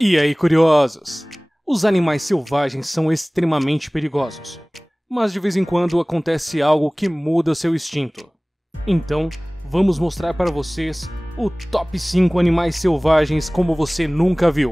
E aí, curiosos? Os animais selvagens são extremamente perigosos, mas de vez em quando acontece algo que muda seu instinto. Então, vamos mostrar para vocês o top 5 animais selvagens como você nunca viu.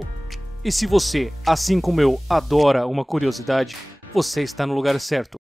E se você, assim como eu, adora uma curiosidade, você está no lugar certo.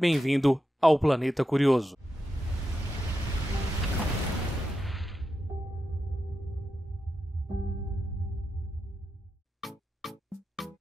Bem-vindo ao Planeta Curioso.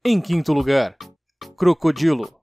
Em quinto lugar, crocodilo.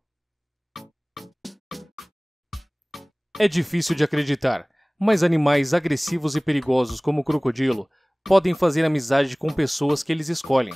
É difícil de acreditar, mas animais agressivos e perigosos como o crocodilo podem fazer amizade com pessoas que eles escolhem.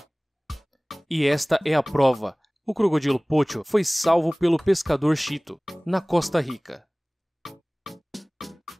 E esta é a prova. O crocodilo Pocho foi salvo pelo pescador Chito, na Costa Rica.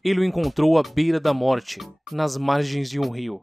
Ele o encontrou à beira da morte, nas margens de um rio,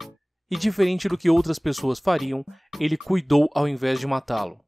e diferente do que outras pessoas fariam, ele cuidou ao invés de matá-lo.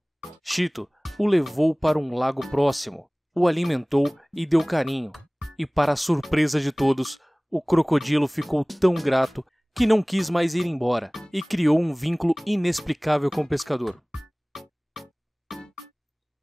Chito o levou para um lago próximo, o alimentou e deu carinho, e para a surpresa de todos, o crocodilo ficou tão grato que não quis mais ir embora e criou um vínculo inexplicável com o pescador.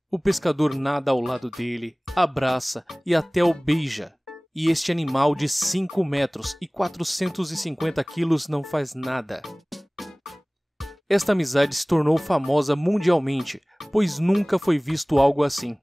O pescador nada ao lado dele, abraça e até o beija, e este animal de 5 metros e 450 quilos não faz nada. Esta amizade se tornou famosa mundialmente, pois nunca foi visto algo assim.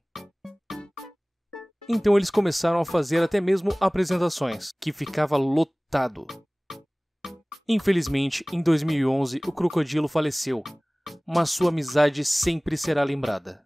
Então eles começaram a fazer até mesmo apresentações, que ficava lotado. Infelizmente, em 2011, o crocodilo faleceu, mas sua amizade sempre será lembrada.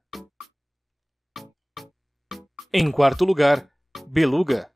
Em quarto lugar, Beluga.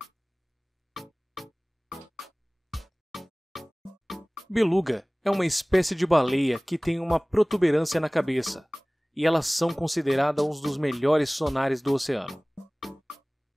Beluga é uma espécie de baleia que tem uma protuberância na cabeça, e elas são consideradas um dos melhores sonares do oceano.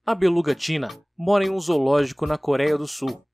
A beluga tina mora em um zoológico na Coreia do Sul.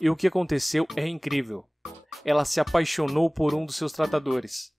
E o que aconteceu é incrível. Ela se apaixonou por um dos seus tratadores.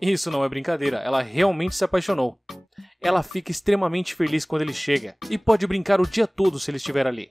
Isso não é brincadeira, ela realmente se apaixonou. Ela fica extremamente feliz quando ele chega e pode brincar o dia todo se ele estiver ali.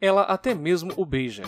Ela até mesmo o beija.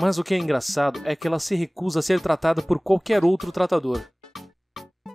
Mas o que é engraçado é que ela se recusa a ser tratada por qualquer outro tratador.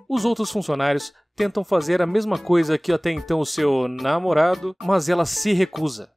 Os outros funcionários tentam fazer a mesma coisa que até então o seu namorado, mas ela se recusa.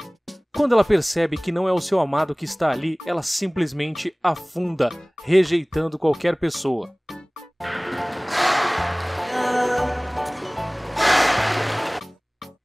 Quando ela percebe que não é o seu amado que está ali, ela simplesmente afunda, rejeitando qualquer pessoa.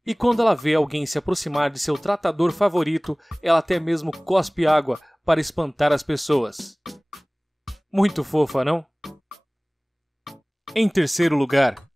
E quando ela vê alguém se aproximar de seu tratador favorito, ela até mesmo cospe água para espantar as pessoas. Muito fofa, não? Em terceiro lugar,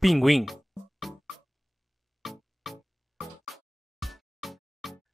pinguim.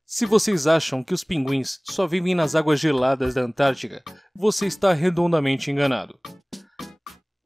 Se vocês acham que os pinguins só vivem nas águas geladas da Antártica, você está redondamente enganado.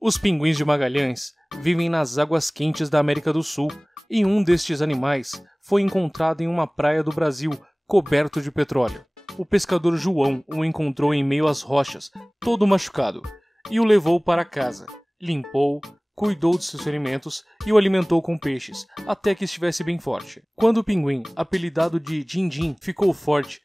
Os pinguins de Magalhães vivem nas águas quentes da América do Sul e um destes animais foi encontrado em uma praia do Brasil coberto de petróleo. O pescador João o encontrou em meio às rochas, todo machucado, e o levou para casa. Limpou, cuidou de seus ferimentos e o alimentou com peixes, até que estivesse bem forte. Quando o pinguim, apelidado de Dindim, ficou forte,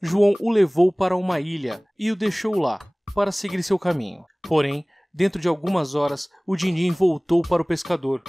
João o levou para uma ilha e o deixou lá, para seguir seu caminho. Porém, dentro de algumas horas, o Dindim voltou para o pescador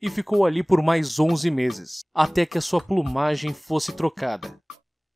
e ficou ali por mais 11 meses, até que a sua plumagem fosse trocada.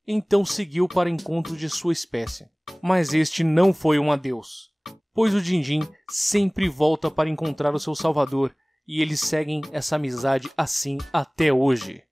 Então seguiu para encontro de sua espécie. Mas este não foi um adeus, pois o Dindim sempre volta para encontrar o seu salvador e eles seguem essa amizade assim até hoje.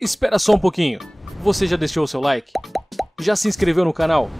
Espera só um pouquinho. Você já deixou o seu like? Já se inscreveu no canal?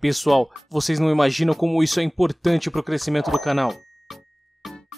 Pessoal, vocês não imaginam como isso é importante para o crescimento do canal.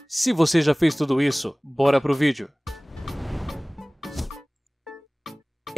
Se você já fez tudo isso, bora pro vídeo.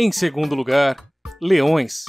Em segundo lugar, leões.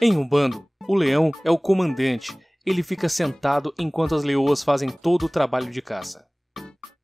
Em um bando, o leão é o comandante. Ele fica sentado enquanto as leoas fazem todo o trabalho de caça.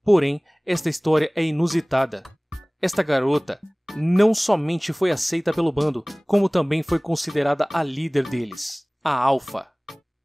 Porém, esta história é inusitada. Esta garota não somente foi aceita pelo bando, como também foi considerada a líder deles, a alfa.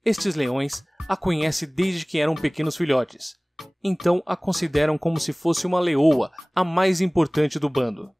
Estes leões a conhecem desde que eram pequenos filhotes então a consideram como se fosse uma leoa, a mais importante do bando.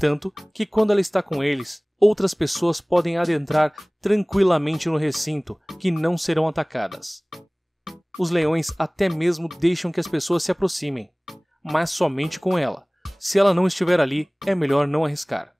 Tanto que quando ela está com eles, outras pessoas podem adentrar tranquilamente no recinto, que não serão atacadas. Os leões até mesmo deixam que as pessoas se aproximem, mas somente com ela. Se ela não estiver ali, é melhor não arriscar.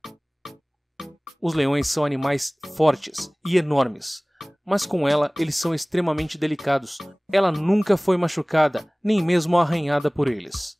Os leões são animais fortes e enormes, mas com ela eles são extremamente delicados. Ela nunca foi machucada, nem mesmo arranhada por eles.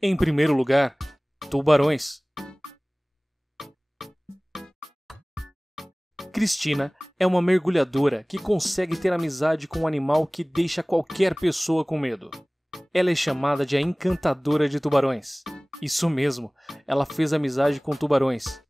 Em primeiro lugar, tubarões. Cristina é uma mergulhadora que consegue ter amizade com um animal que deixa qualquer pessoa com medo. Ela é chamada de a encantadora de tubarões. Isso mesmo, ela fez amizade com tubarões.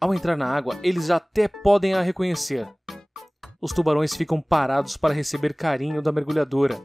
Ao entrar na água, eles até podem a reconhecer. Os tubarões ficam parados para receber carinho da mergulhadora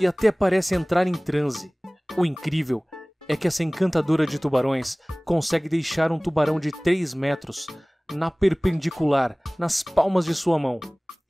e até parecem entrar em transe. O incrível é que essa encantadora de tubarões consegue deixar um tubarão de 3 metros na perpendicular, nas palmas de sua mão.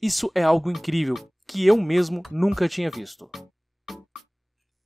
Isso é algo incrível que eu mesmo nunca tinha visto.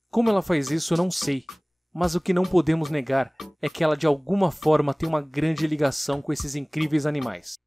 Como ela faz isso, eu não sei, mas o que não podemos negar é que ela de alguma forma tem uma grande ligação com esses incríveis animais.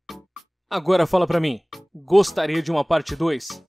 Agora fala pra mim, gostaria de uma parte 2?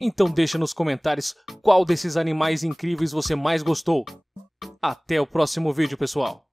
Então deixa nos comentários qual desses animais incríveis você mais gostou. Até o próximo vídeo, pessoal!